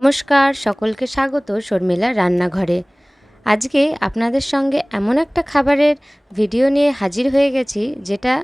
নমস্কার সকলকে স্বাগত শর্মিলা রান্নাঘরে। আজকে আপনাদের সঙ্গে এমন একটা খাবারের ভিডিও নিয়ে হাজির হয়ে গেছি, যেটা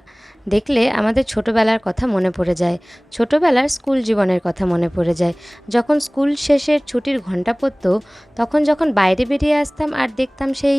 দেখলে আমাদের ছোটোবেলার কথা মনে পড়ে যায়, ছোটোবেলার স্কুল জীবনের কথা মনে পড়ে যায়। যখন স্কুল শেষের ছুটির ঘণ্টা পড়তো, তখন যখন বাইরে বেরিয়ে আসতাম আর দেখতাম সেই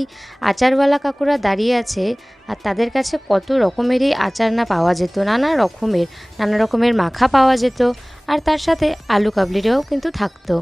আচারওয়ালা কাকুরা দাঁড়িয়ে আছে, আর তাদের কাছে কত রকমেরই আচার না পাওয়া যেত, নানা রকমের নানা রকমের মাখা পাওয়া যেত, আর তার সাথে আলু কাবলিরও কিন্তু থাকতো।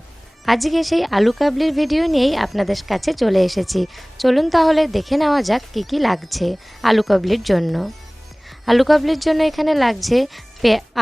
আজকে সেই আলু কাবলির ভিডিও নিয়েই আপনাদের কাছে চলে এসেছি। চলুন তাহলে দেখে নেওয়া যাক কি কি লাগছে আলু কাবলির জন্য। আলু কাবলির জন্য এখানে লাগছে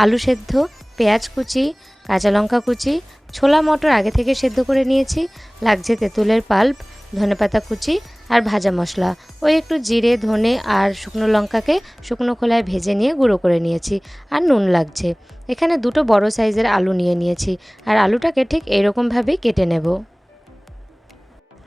আলু সেদ্ধ, পেঁয়াজ কুচি, কাঁচা লঙ্কা কুচি, ছোলা মটর আগে থেকে সেদ্ধ করে নিয়েছি, লাগছে তেঁতুলের পাল্প ধনেপাতা কুচি আর ভাজা মশলা। ওই একটু জিরে, ধনে আর শুকনো লঙ্কাকে শুকনো খোলায় ভেজে নিয়ে গুঁড়ো করে নিয়েছি আর নুন লাগছে। এখানে দুটো বড় সাইজের আলু নিয়ে নিয়েছি আর আলুটাকে ঠিক এরকমভাবেই কেটে নেব।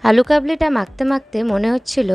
আলু কাবলিটা মাখতে মাখতে মনে হচ্ছিল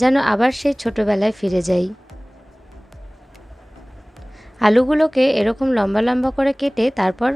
যেন আবার সেই ছোটোবেলায় ফিরে যাই। আলুগুলোকে এরকম লম্বা লম্বা করে কেটে তারপর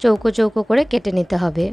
চৌকো চৌকো করে কেটে নিতে হবে।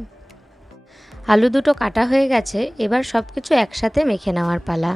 আলু দুটো কাটা হয়ে গেছে, এবার সব কিছু একসাথে মেখে নেওয়ার পালা।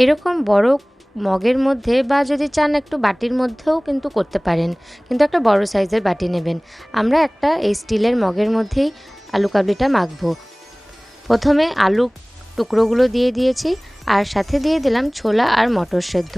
এরকম বড় মগের মধ্যে বা যদি চান একটু বাটির মধ্যেও কিন্তু করতে পারেন, কিন্তু একটা বড় সাইজের বাটি নেবেন। আমরা একটা এই স্টিলের মগের মধ্যেই আলু কাবলিটা মাখবো। প্রথমে আলু টুকরোগুলো দিয়ে দিয়েছি, আর সাথে দিয়ে দিলাম ছোলা আর মটর সেদ্ধ।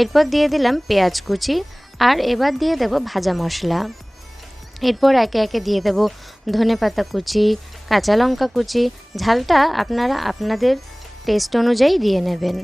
এরপর দিয়ে দিলাম পেঁয়াজ কুচি, আর এবার দিয়ে দেব ভাজা মশলা। এরপর একে একে দিয়ে দেব ধনে পাতা কুচি, কাঁচা লঙ্কা কুচি। ঝালটা আপনারা আপনাদের টেস্ট অনুযায়ী দিয়ে নেবেন।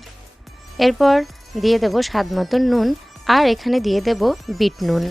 এরপর দিয়ে দেব স্বাদ মতন নুন আর এখানে দিয়ে দেব বিট নুন।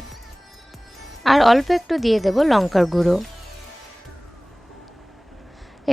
আর অল্প একটু দিয়ে দেব লঙ্কার গুঁড়ো।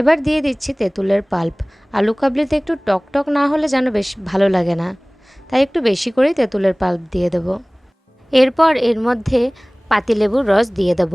এবার দিয়ে দিচ্ছি তেঁতুলের পাল্প। আলু কাবলিতে একটু টক টক না হলে যেন বেশ ভালো লাগে না। তাই একটু বেশি করেই তেঁতুলের পাল্প দিয়ে দেব। এরপর এর মধ্যে পাতিলেবুর রস দিয়ে দেব।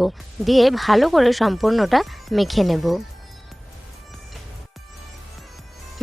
দিয়ে ভালো করে সম্পূর্ণটা মেখে নেব।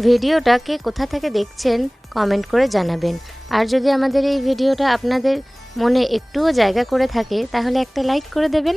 ভিডিওটা কে কোথা থেকে দেখছেন কমেন্ট করে জানাবেন। আর যদি আমাদের এই ভিডিওটা আপনাদের মনে একটুও জায়গা করে থাকে, তাহলে একটা লাইক করে দেবেন।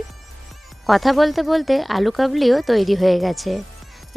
কথা বলতে বলতে আলু কাবলিও তৈরি হয়ে গেছে।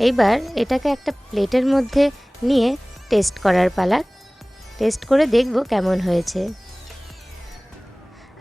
এইবার এটাকে একটা প্লেটের মধ্যে নিয়ে টেস্ট করার পালা। টেস্ট করে দেখব কেমন হয়েছে।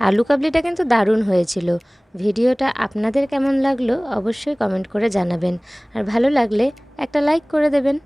আলু কাবলিটা কিন্তু দারুণ হয়েছিল। ভিডিওটা আপনাদের কেমন লাগল অবশ্যই কমেন্ট করে জানাবেন। আর ভালো লাগলে একটা লাইক করে দেবেন।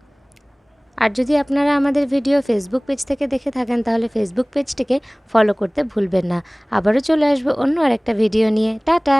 আর যদি আপনারা আমাদের ভিডিও ফেসবুক পেজ থেকে দেখে থাকেন, তাহলে ফেসবুক পেজটিকে ফলো করতে ভুলবেন না। আবারও চলে আসব অন্য আর একটা ভিডিও নিয়ে। টাটা!